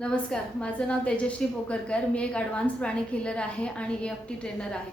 नमस्कार माझं नाव तेजश्री पोकरकर. मी एक ॲडव्हान्स प्राणी किलर आहे आणि ए एफ टी ट्रेनर आहे.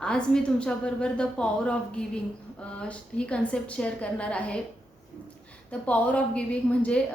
आज मी तुमच्याबरोबर द पॉवर ऑफ गिविंग ही कन्सेप्ट शेअर करणार आहे. द पॉवर ऑफ गिविंग म्हणजे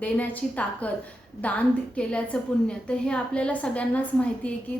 देण्याची ताकद दान केल्याचं पुण्य. तर हे आपल्याला सगळ्यांनाच माहिती आहे की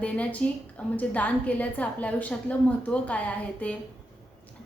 देण्याची म्हणजे दान केल्याचं आपल्या आयुष्यातलं महत्त्व काय आहे ते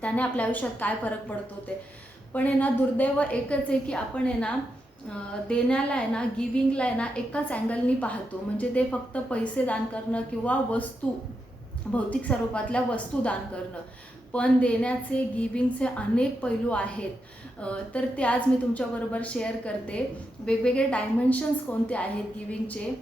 त्याने आपल्या आयुष्यात काय फरक पडतो ते. पण आहे ना दुर्दैव एकच आहे की आपण आहे ना देण्याला आहे ना गिविंगला आहे ना एकाच अँगलनी पाहतो. म्हणजे ते फक्त पैसे दान करणं किंवा वस्तू भौतिक स्वरूपातल्या वस्तू दान करणं. पण देण्याचे गिविंगचे अनेक पैलू आहेत. तर ते आज मी तुमच्याबरोबर शेअर करते. वेगवेगळे डायमेन्शन्स कोणते आहेत गिविंगचे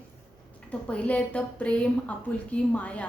तर पहिले येतं प्रेम आपुलकी माया.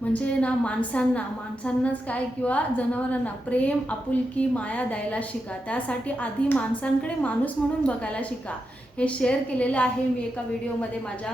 म्हणजे ना माणसांना माणसांनाच काय किंवा जनावरांना प्रेम आपुलकी माया द्यायला शिका. त्यासाठी आधी माणसांकडे माणूस म्हणून बघायला शिका. हे शेअर केलेलं आहे मी एका व्हिडिओमध्ये माझ्या.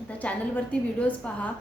आता चॅनलवरती व्हिडिओज पहा.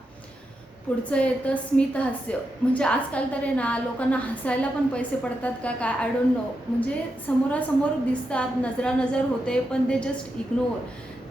पुढचं येतं स्मित हास्य. म्हणजे आजकाल तर आहे ना लोकांना हसायला पण पैसे पडतात का काय? आय डोंट नो म्हणजे समोरासमोर दिसतात नजरानजर होते पण ते जस्ट इग्नोर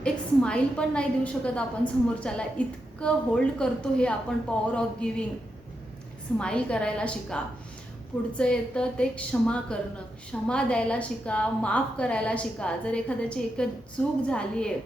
एक स्माईल पण नाही देऊ शकत आपण समोरच्याला. इतकं होल्ड करतो हे आपण पॉवर ऑफ गिविंग स्माईल करायला शिका. पुढचं येतं ते क्षमा करणं. क्षमा द्यायला शिका माफ करायला शिका. जर एखाद्याची एक चूक झाली आहे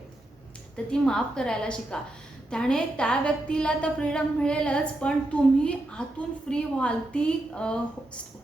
तर ती माफ करायला शिका. त्याने त्या व्यक्तीला तर फ्रीडम मिळेलच पण तुम्ही आतून फ्री व्हाल. ती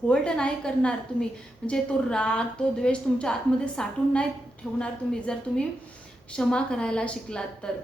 होल्ड नाही करणार तुम्ही. म्हणजे तो राग तो द्वेष तुमच्या आतमध्ये साठून नाही ठेवणार तुम्ही. जर तुम्ही क्षमा करायला शिकलात तर.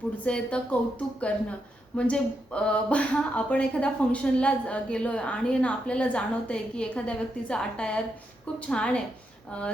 पुढचं येतं कौतुक करणं. म्हणजे आपण एखाद्या फंक्शनला गेलो आणि ना आपल्याला जाणवतं आहे की एखाद्या व्यक्तीचा अटायर खूप छान आहे.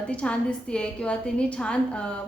ती छान दिसतीये किंवा तिने छान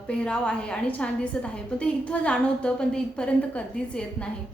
पेहराव आहे आणि छान दिसत आहे. पण ते इथं जाणवतं पण ते इथपर्यंत कधीच येत नाही.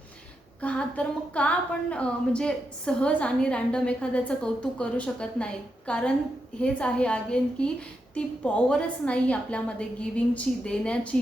का तर मग का आपण म्हणजे सहज आणि रॅन्डम एखाद्याचं कौतुक करू शकत नाही? कारण हेच आहे अगेन की ती पॉवरच नाही आपल्यामध्ये गिविंगची देण्याची.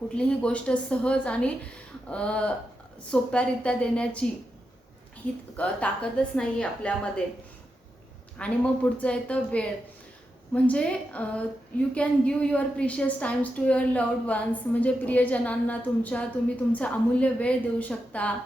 कुठलीही गोष्ट सहज आणि सोप्यारित्या देण्याची ही ताकदच नाही आहे आपल्यामध्ये. आणि मग पुढचं येतं वेळ. म्हणजे you can give your precious times to your loved ones म्हणजे प्रियजनांना तुमच्या तुम्ही तुमचा अमूल्य वेळ देऊ शकता.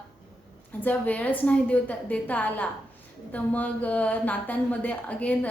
जर वेळच नाही देता देता आला तर मग नात्यांमध्ये अगेन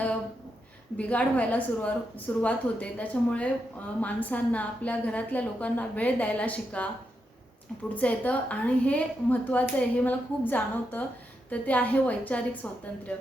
बिघाड व्हायला सुरुवात सुरुवात होते. त्याच्यामुळे माणसांना आपल्या घरातल्या लोकांना वेळ द्यायला शिका. पुढचं येतं. आणि हे महत्त्वाचं आहे. हे मला खूप जाणवतं. तर ते आहे वैचारिक स्वातंत्र्य.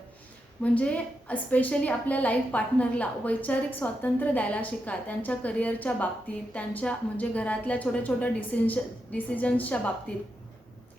म्हणजे स्पेशली आपल्या लाईफ पार्टनरला वैचारिक स्वातंत्र्य द्यायला शिका. त्यांच्या करिअरच्या बाबतीत त्यांच्या म्हणजे घरातल्या छोट्या छोट्या डिसिजन डिसिजन्सच्या बाबतीत.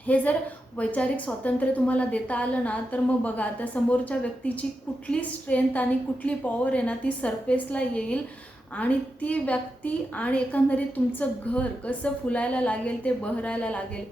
हे जर वैचारिक स्वातंत्र्य तुम्हाला देता आलं ना तर मग बघा त्या समोरच्या व्यक्तीची कुठली स्ट्रेंथ आणि कुठली पॉवर आहे ना ती सरफेसला येईल आणि ती व्यक्ती आणि एकंदरीत तुमचं घर कसं फुलायला लागेल ते बहरायला लागेल.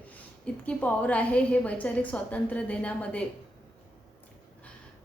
इतकी पॉवर आहे हे वैचारिक स्वातंत्र्य देण्यामध्ये.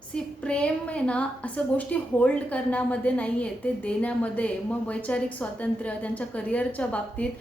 सी प्रेम आहे ना असं गोष्टी होल्ड करण्यामध्ये नाही आहे ते देण्यामध्ये. मग वैचारिक स्वातंत्र्य त्यांच्या करिअरच्या बाबतीत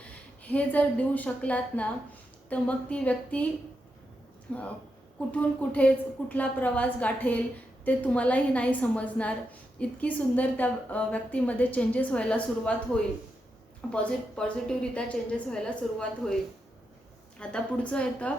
हे जर देऊ शकलात ना तर मग ती व्यक्ती कुठून कुठे कुठला प्रवास गाठेल ते तुम्हालाही नाही समजणार. इतकी सुंदर त्या व्यक्तीमध्ये चेंजेस व्हायला सुरुवात होईल. पॉझिट पॉझिटिव्हरित्या चेंजेस व्हायला सुरुवात होईल. आता पुढचं येतं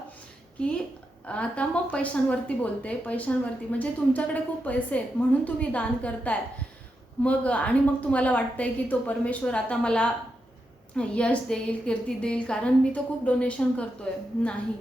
की आता मग पैशांवरती बोलते. पैशांवरती म्हणजे तुमच्याकडे खूप पैसे आहेत म्हणून तुम्ही दान करताय. मग आणि मग तुम्हाला वाटतंय की तो परमेश्वर आता मला यश देईल कीर्ती देईल कारण मी तर खूप डोनेशन करतो आहे नाही.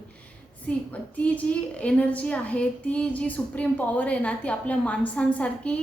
सी ती जी एनर्जी आहे ती जी सुप्रीम पॉवर आहे ना ती आपल्या माणसांसारखी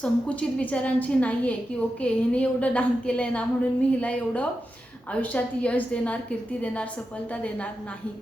संकुचित विचारांची नाही आहे की ओके हिने एवढं डान केलं आहे ना म्हणून मी हिला एवढं आयुष्यात यश देणार कीर्ती देणार सफलता देणार नाही.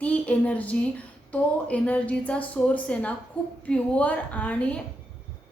ती एनर्जी तो एनर्जीचा सोर्स आहे ना खूप प्युअर आणि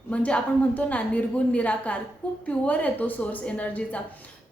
म्हणजे आपण म्हणतो ना निर्गुण निराकार खूप प्युअर आहे तो सोर्स एनर्जीचा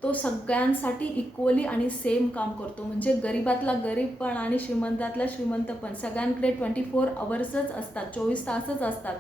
तो सगळ्यांसाठी इक्वली आणि सेम काम करतो. म्हणजे गरीबातला गरीब पण आणि श्रीमंतातला श्रीमंत पण. सगळ्यांकडे ट्वेंटी फोर अवर्सच असतात चोवीस तासच असतात.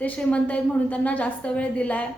ते श्रीमंत आहेत म्हणून त्यांना जास्त वेळ दिलाय.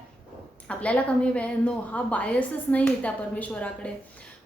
आपल्याला कमी वेळ नो हा बायसच नाही आहे त्या परमेश्वराकडे.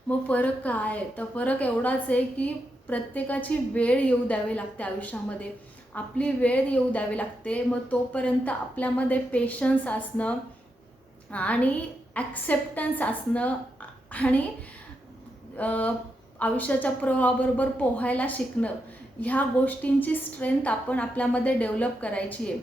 मग फरक काय? तर फरक एवढाच आहे की प्रत्येकाची वेळ येऊ द्यावी लागते आयुष्यामध्ये. आपली वेळ येऊ द्यावी लागते. मग तोपर्यंत आपल्यामध्ये पेशन्स असणं आणि ॲक्सेप्टन्स असणं आणि आयुष्याच्या प्रवाहाबरोबर पोहायला शिकणं ह्या गोष्टींची स्ट्रेंथ आपण आपल्यामध्ये डेव्हलप करायची आहे.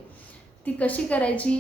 ती कशी करायची?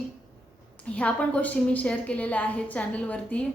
ह्या पण गोष्टी मी शेअर केलेल्या आहेत चॅनलवरती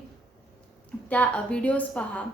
त्या व्हिडिओज पहा.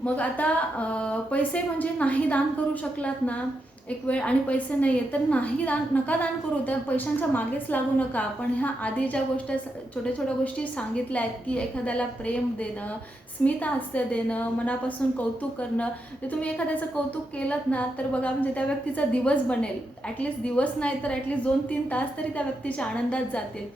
मग आता पैसे म्हणजे नाही दान करू शकलात ना? एक वेळ आणि पैसे नाही आहे तर नाही दान नका दान करू. त्या पैशांच्या मागेच लागू नका. पण ह्या आधी ज्या गोष्टी छोट्या छोट्या गोष्टी सांगितल्या आहेत की एखाद्याला प्रेम देणं स्मिता हास्य देणं मनापासून कौतुक करणं ते तुम्ही एखाद्याचं कौतुक केलं ना तर बघा म्हणजे त्या व्यक्तीचा दिवस बनेल. ॲटलिस्ट दिवस नाही तर ॲटलिस्ट दोन तीन तास तरी त्या व्यक्तीच्या आनंदात जातील.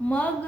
मग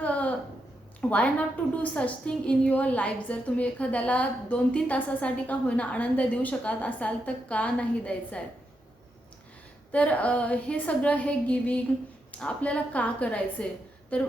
why not to do such thing in your life जर तुम्ही एखाद्याला दोन तीन तासासाठी का होईना आनंद देऊ शकत असाल तर का नाही द्यायचा आहे? तर हे सगळं हे गिविंग आपल्याला का करायचं आहे तर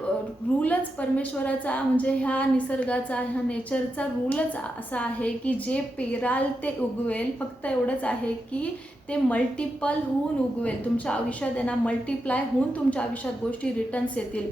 रूलच परमेश्वराचा म्हणजे ह्या निसर्गाचा ह्या नेचरचा रूलच असा आहे की जे पेराल ते उगवेल. फक्त एवढंच आहे की ते मल्टिपल होऊन उगवेल. तुमच्या आयुष्यात आहे ना मल्टिप्लाय होऊन तुमच्या आयुष्यात गोष्टी रिटर्न्स येतील.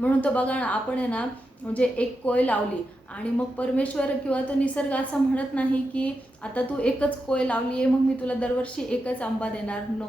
म्हणून तर बघा ना आपण आहे ना म्हणजे एक कोय लावली आणि मग परमेश्वर किंवा तो निसर्ग असं म्हणत नाही की आता तू एकच कोय लावली आहे मग मी तुला दरवर्षी एकच आंबा देणार. No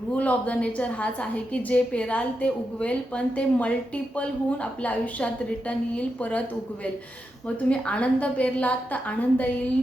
rule of the nature हाच आहे की जे पेराल ते उगवेल पण ते मल्टिपल होऊन आपल्या आयुष्यात रिटर्न येईल परत उगवेल. मग तुम्ही आनंद पेरलात तर आनंद येईल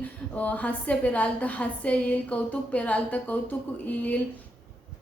हास्य पेराल तर हास्य येईल कौतुक पेराल तर कौतुक येईल.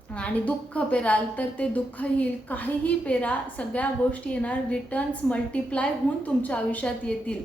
आणि दुःख पेराल तर ते दुःख येईल. काहीही पेरा सगळ्या गोष्टी येणार रिटर्न्स मल्टिप्लाय होऊन तुमच्या आयुष्यात येतील.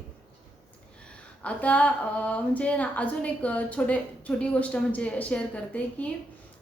आता म्हणजे ना अजून एक छोटे छोटी गोष्ट म्हणजे शेअर करते की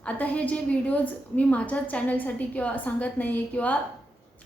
आता हे जे व्हिडिओज मी माझ्याच चॅनलसाठी किंवा सांगत नाही आहे किंवा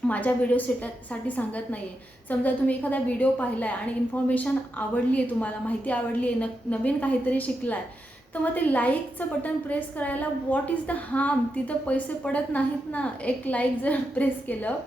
माझ्या व्हिडिओसाठी सांगत नाही आहे समजा तुम्ही एखादा व्हिडिओ पाहिला आहे आणि इन्फॉर्मेशन आवडली आहे तुम्हाला माहिती आवडली आहे न नवीन काहीतरी शिकला आहे तर मग ते लाईकचं बटन प्रेस करायला व्हॉट इज द हार्म तिथं पैसे पडत नाहीत ना. एक लाईक जर प्रेस केलं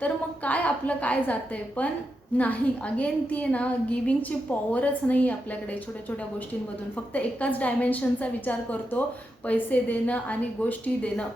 तर मग काय आपलं काय जातं आहे पण नाही. अगेन ती आहे ना गिविंगची पॉवरच नाही आहे आपल्याकडे छोट्या छोट्या गोष्टींमधून. फक्त एकाच डायमेन्शनचा विचार करतो. पैसे देणं आणि गोष्टी देणं.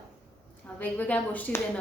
वेगवेगळ्या गोष्टी देणं.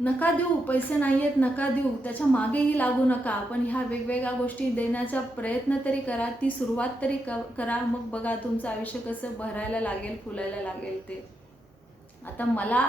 नका देऊ पैसे नाही आहेत नका देऊ त्याच्या मागेही लागू नका. पण ह्या वेगवेगळ्या गोष्टी देण्याचा प्रयत्न तरी करा ती सुरुवात तरी क करा. मग बघा तुमचं आयुष्य कसं भरायला लागेल फुलायला लागेल ते. आता मला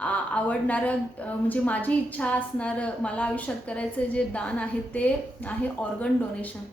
आ- आवडणारं म्हणजे माझी इच्छा असणारं मला आयुष्यात करायचं जे दान आहे ते आहे ऑर्गन डोनेशन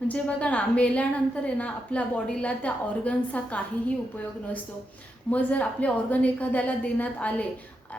म्हणजे बघा ना मेल्यानंतर आहे ना आपल्या बॉडीला त्या ऑर्गन्सचा काहीही उपयोग नसतो. मग जर आपले ऑर्गन एखाद्याला देण्यात आले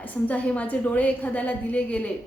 समजा हे माझे डोळे एखाद्याला दिले गेले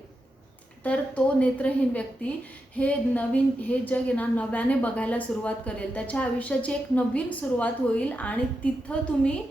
तर तो नेत्रहीन व्यक्ती हे नवीन हे जग आहे ना नव्याने बघायला सुरुवात करेल. त्याच्या आयुष्याची एक नवीन सुरुवात होईल आणि तिथं तुम्ही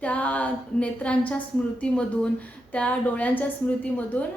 त्या नेत्रांच्या स्मृतीमधून त्या डोळ्यांच्या स्मृतीमधून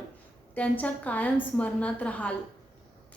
त्यांच्या कायम स्मरणात राहाल.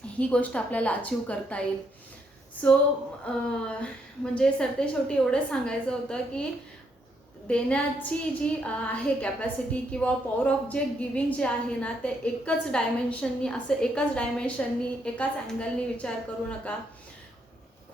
ही गोष्ट आपल्याला अचीव करता येईल. सो म्हणजे सरते शेवटी एवढंच सांगायचं होतं की देण्याची जी आहे कॅपॅसिटी किंवा पॉवर ऑफ जे गिविंग जे आहे ना ते एकच डायमेन्शननी असं एकाच डायमेन्शननी एकाच अँगलनी विचार करू नका.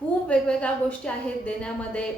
खूप वेगवेगळ्या गोष्टी आहेत देण्यामध्ये.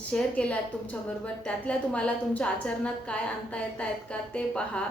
शेअर केल्या आहेत तुमच्याबरोबर. त्यातल्या तुम्हाला तुमच्या आचरणात काय आणता येत आहेत का ते पहा.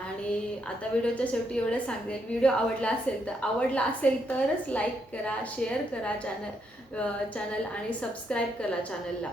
आणि आता व्हिडिओच्या शेवटी एवढं सांगेल व्हिडिओ आवडला असेल तर आवडला असेल तरच लाईक करा शेअर करा चॅनल चॅनल आणि सबस्क्राईब करा चॅनलला